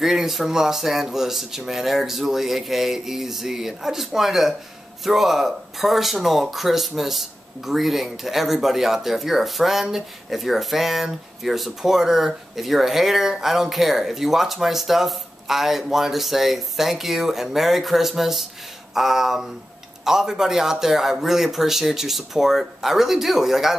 Greetings from Los Angeles. It's your man Eric Zuley, aka EZ, and I just wanted to throw a personal Christmas greeting to everybody out there. If you're a friend, if you're a fan, if you're a supporter, if you're a hater, I don't care. If you watch my stuff, I wanted to say thank you and Merry Christmas. Um, everybody out there, I really appreciate your support. I really do. Like I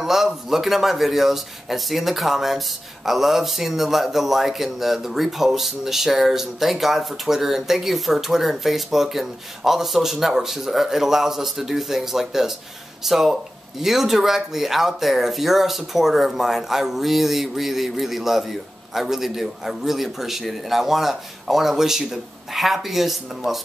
love looking at my videos and seeing the comments. I love seeing the the like and the, the reposts and the shares. And thank God for Twitter and thank you for Twitter and Facebook and all the social networks because uh, it allows us to do things like this. So you directly out there, if you're a supporter of mine, I really, really, really love you. I really do. I really appreciate it, and I wanna I wanna wish you the happiest and the most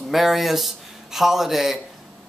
merriest holiday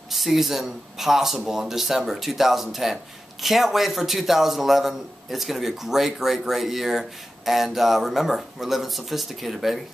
season possible in December 2010. Can't wait for 2011. It's going to be a great, great, great year. And uh, remember, we're living sophisticated, baby.